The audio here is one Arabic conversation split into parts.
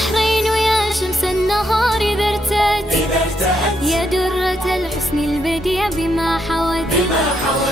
البحرين ويا شمس النهار إذا ارتأت يا درة الحسن البديع بما حوت.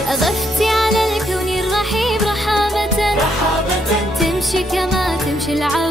أضفتي على الكون الرحيب رحابة, رحابة. تمشي كما تمشي العالم